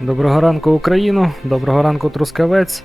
Доброго ранку, Україну! Доброго ранку, Трускавець.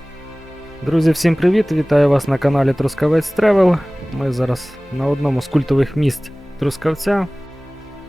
Друзі, всім привіт! Вітаю вас на каналі Трускавець Тревел. Ми зараз на одному з культових місць Трускавця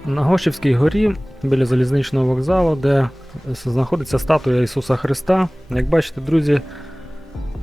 на Гошівській горі біля залізничного вокзалу, де знаходиться статуя Ісуса Христа. Як бачите, друзі,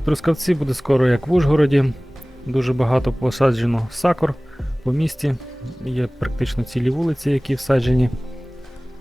Трускавці буде скоро як в Ужгороді. Дуже багато посаджено сакур по місті. Є практично цілі вулиці, які всаджені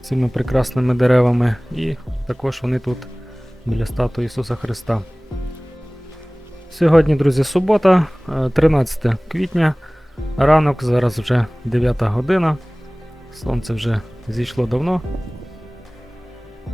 цими прекрасними деревами, і також вони тут біля статуї Ісуса Христа. Сьогодні, друзі, субота, е, 13 квітня, ранок, зараз вже 9 година. Сонце вже зійшло давно.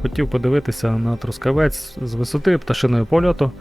Хотів подивитися на трускавець з висоти пташиного польоту.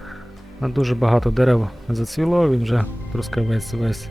Дуже багато дерев зацвіло, він вже трускавець весь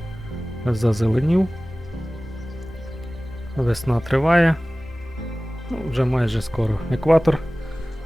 зазеленів. Весна триває. Ну, вже майже скоро екватор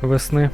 весни.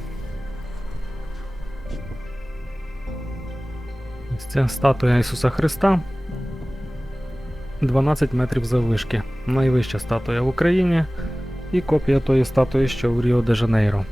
Ось ця статуя Ісуса Христа. 12 метрів заввишки. Найвища статуя в Україні. І копія тої статуї, що в Ріо де Жанейро.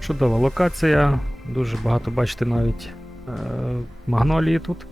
Чудова локація. Дуже багато бачите навіть е, магнолії тут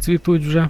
цвітуть вже.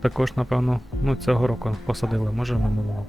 Також, напевно, ну, цього року посадили, може минулого.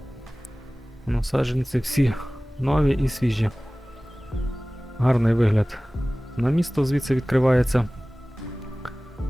Ну, саджанці всі нові і свіжі. Гарний вигляд на місто звідси відкривається.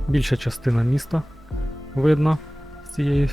Більша частина міста видно з цієї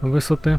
висоти.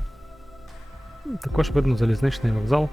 Також видно залізничний вокзал.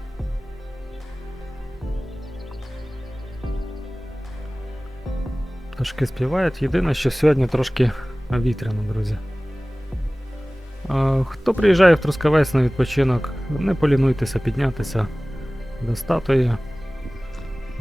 Пташки співають. Єдине, що сьогодні трошки вітряно, друзі. Хто приїжджає в Трускавець на відпочинок, не полінуйтеся піднятися до статуї,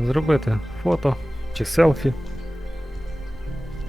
зробити фото чи селфі,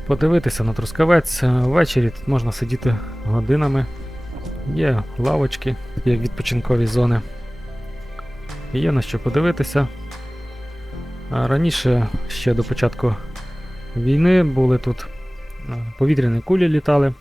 подивитися на Трускавець. Ввечері тут можна сидіти годинами. Є лавочки, є відпочинкові зони. Є на що подивитися. Раніше, ще до початку війни, були тут повітряні кулі літали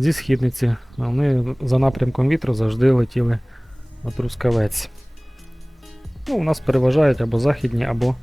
зі східниці. Вони за напрямком вітру завжди летіли на Трускавець. Ну, у нас переважають або західні, або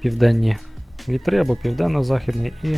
південні вітри, або південно-західні, і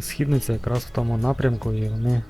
східниця якраз в тому напрямку, і вони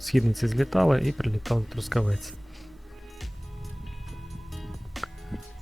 східниці злітали і прилітали в Трускавець.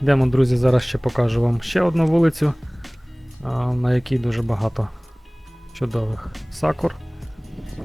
Йдемо, друзі, зараз ще покажу вам ще одну вулицю, на якій дуже багато чудових сакур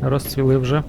розцвіли вже.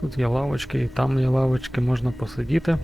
Тут є лавочки, і там є лавочки, можна посидіти.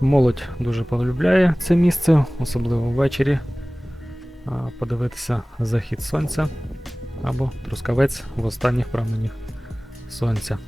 Молодь дуже полюбляє це місце, особливо ввечері. Подивитися захід сонця або трускавець в останніх променях сонця.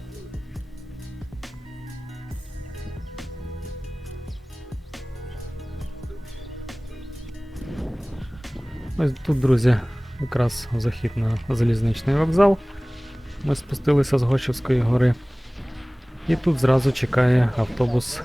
Ось тут, друзі, якраз захід на залізничний вокзал. Ми спустилися з Гочівської гори. І тут зразу чекає автобус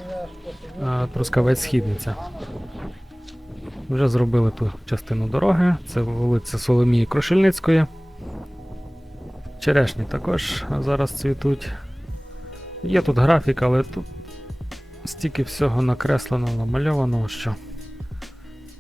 Трускавець Східниця. Вже зробили ту частину дороги. Це вулиця Соломії Крушельницької. Черешні також зараз цвітуть. Є тут графік, але тут стільки всього накреслено, намальовано, що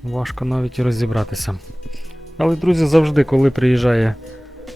важко навіть розібратися. Але, друзі, завжди, коли приїжджає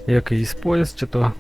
якийсь поїзд, чи то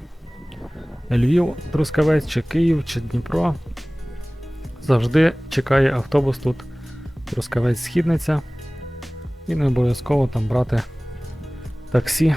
Львів, Трускавець, чи Київ, чи Дніпро, завжди чекає автобус тут Трускавець Східниця. І не обов'язково там брати таксі,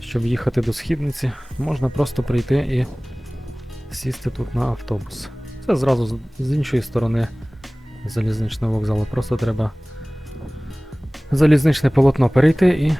щоб їхати до східниці. Можна просто прийти і сісти тут на автобус. Це зразу з іншої сторони залізничного вокзалу. Просто треба залізничне полотно перейти і,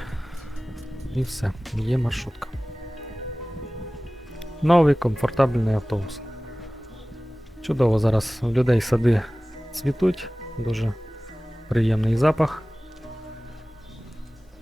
і все. Є маршрутка. Новий комфортабельний автобус. Чудово зараз у людей сади цвітуть, дуже приємний запах.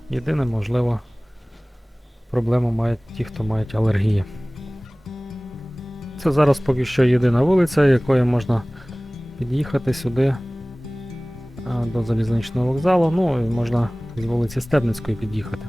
Єдине, можливо, проблему мають ті, хто мають алергії. Це зараз поки що єдина вулиця, якою можна під'їхати сюди до залізничного вокзалу. Ну і можна з вулиці Стебницької під'їхати.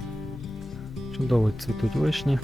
Чудово цвітуть вишні.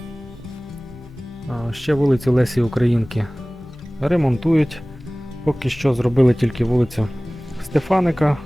Ще вулицю Лесі Українки ремонтують. Поки що зробили тільки вулицю Стефаника.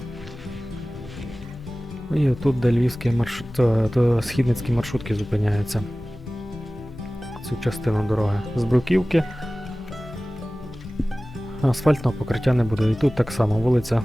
І тут, де львівські маршрут, то східницькі маршрутки зупиняються. Цю частину дороги. З бруківки. Асфальтного покриття не буде. І тут так само вулиця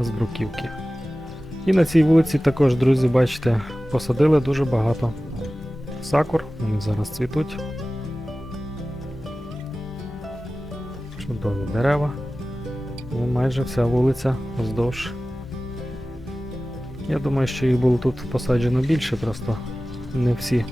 з бруківки. І на цій вулиці також, друзі, бачите, посадили дуже багато сакур, вони зараз цвітуть. Чудові дерева. І майже вся вулиця вздовж. Я думаю, що їх було тут посаджено більше, просто не всі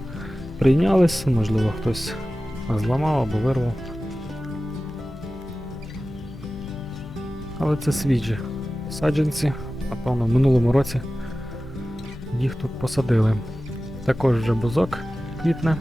прийнялись, можливо, хтось зламав або вирвав. Але це свіжі саджанці, напевно, в минулому році їх тут посадили. Також вже бузок квітне.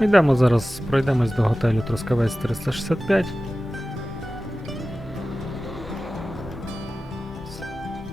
Йдемо зараз, пройдемось до готелю Трускавець 365.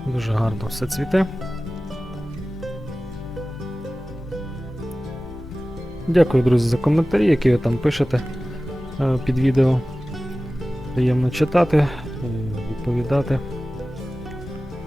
Дуже гарно все цвіте. Дякую, друзі, за коментарі, які ви там пишете е, під відео. Приємно читати, е, відповідати.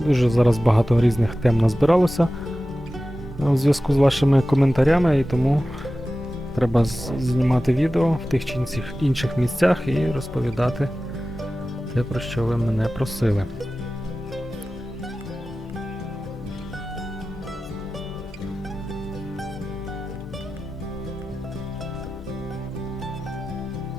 Дуже зараз багато різних тем назбиралося у зв'язку з вашими коментарями, і тому треба знімати відео в тих чи інших, місцях і розповідати те, про що ви мене просили.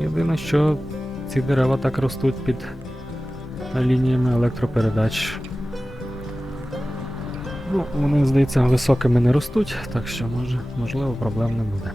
Єдине, що ці дерева так ростуть під лініями електропередач. Ну, вони, здається, високими не ростуть, так що може, можливо проблем не буде.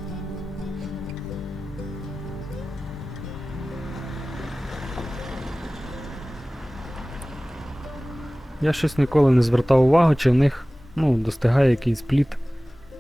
Я щось ніколи не звертав увагу, чи в них ну, достигає якийсь плід.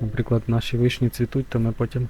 Наприклад, наші вишні цвітуть, то ми потім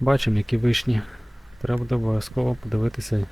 бачимо, які вишні. Треба обов'язково подивитися,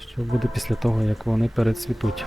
що буде після того, як вони перецвітуть.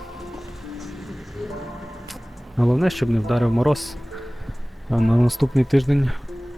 Головне, щоб не вдарив мороз. А на наступний тиждень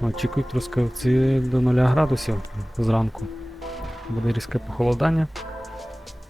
очікують трускавці до 0 градусів зранку. Буде різке похолодання.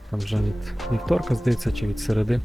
Там вже від вівторка, здається, чи від середи.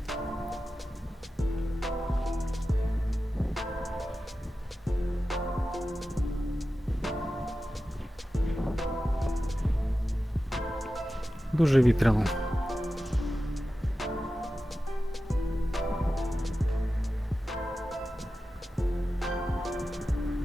Дуже вітряно.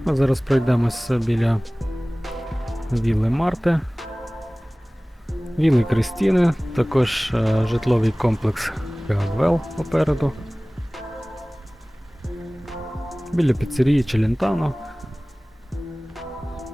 А зараз пройдемося біля Вілли Марти. Вілли Кристіни, також е, житловий комплекс Гавел попереду. Біля піцерії Челентано.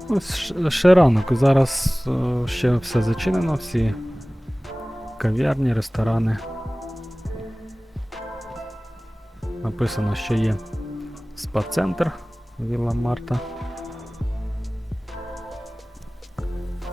Ось ще ранок. Зараз е, ще все зачинено, всі кав'ярні, ресторани. Написано, що є спа-центр Вілла Марта.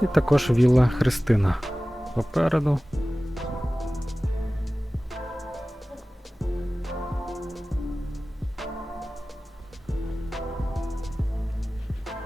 І також Вілла Христина попереду.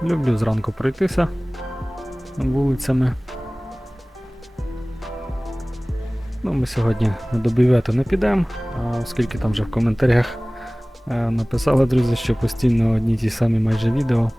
Люблю зранку пройтися вулицями. Ну, ми сьогодні до бювету не підемо, оскільки там вже в коментарях е, написали, друзі, що постійно одні ті самі майже відео.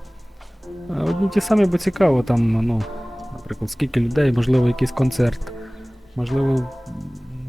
Е, Одні ті самі, бо цікаво, там, ну, наприклад, скільки людей, можливо, якийсь концерт, можливо,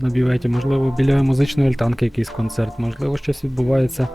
на бюветі, можливо, біля музичної альтанки якийсь концерт, можливо, щось відбувається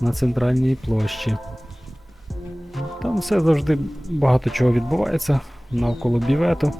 на центральній площі. Там все завжди багато чого відбувається навколо бювету.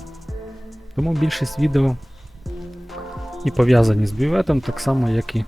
Тому більшість відео і пов'язані з бюветом, так само, як і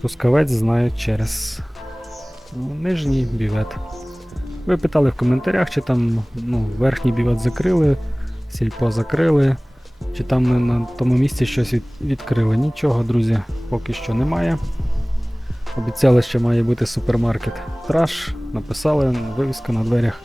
Трускавець знають через ну, нижній бювет. Ви питали в коментарях, чи там ну, верхній бювет закрили, сільпо закрили, чи там на тому місці щось від- відкрили. Нічого, друзі, поки що немає. Обіцяли, що має бути супермаркет Траш. Написали, вивіска на дверях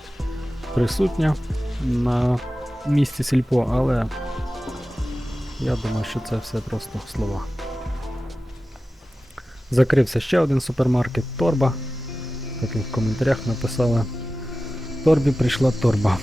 присутня на місці сільпо, але я думаю, що це все просто слова. Закрився ще один супермаркет Торба. Так як в коментарях написали. Торбі прийшла торба.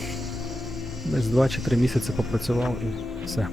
Десь 2 чи 3 місяці попрацював і все.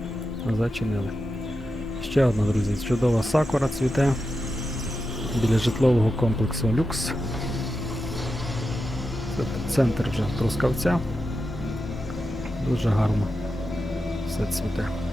Зачинили. Ще одна, друзі, чудова сакура цвіте біля житлового комплексу Люкс. Це центр вже Трускавця. Дуже гарно все цвіте.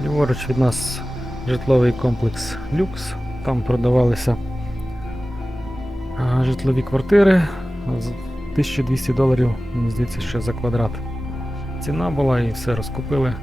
Ліворуч від нас житловий комплекс Люкс. Там продавалися житлові квартири з 1200 доларів, мені здається, ще за квадрат. Ціна була і все розкупили.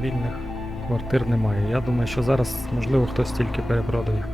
Вільних квартир немає. Я думаю, що зараз, можливо, хтось тільки перепродає.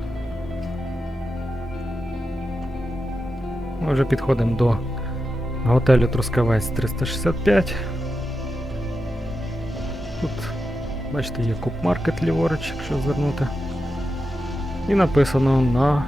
Ми вже підходимо до готелю Трускавець 365. Тут, бачите, є куб-маркет ліворуч, якщо звернути. І написано на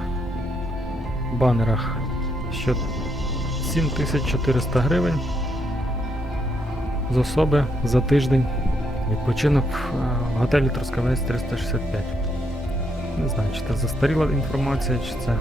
банерах, що 7400 гривень з особи за тиждень відпочинок е, в готелі Трускавець 365. Не знаю, чи це застаріла інформація, чи це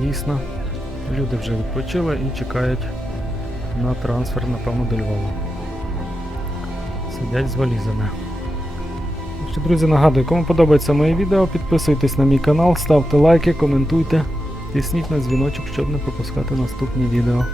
дійсно. Люди вже відпочили і чекають на трансфер, напевно, до Львова. Сидять з валізами. Друзі, нагадую, кому подобається моє відео, підписуйтесь на мій канал, ставте лайки, коментуйте, тисніть на дзвіночок, щоб не пропускати наступні відео.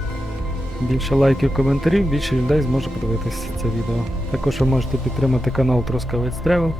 Більше лайків, коментарів, більше людей зможе подивитися це відео. Також ви можете підтримати канал Трускавець Тревел.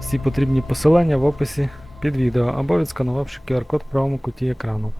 Всі потрібні посилання в описі під відео або відсканувавши QR-код в правому куті екрану.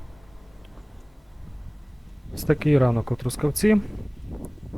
Ось такий ранок у Трускавці.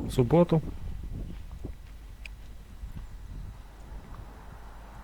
В суботу.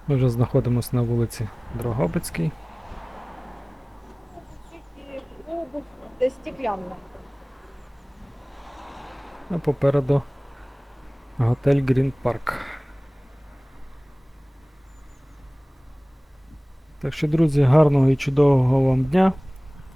Ми вже знаходимося на вулиці Дрогобицькій. Обувь да стеклянная. А попереду готель Green Park. Так що, друзі, гарного і чудового вам дня,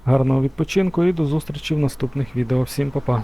гарного відпочинку і до зустрічі в наступних відео. Всім па-па!